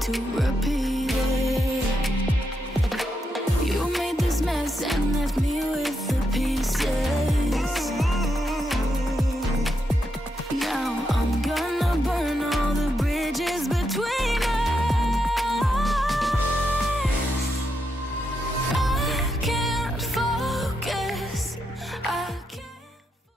to repeat it. You made this mess and left me with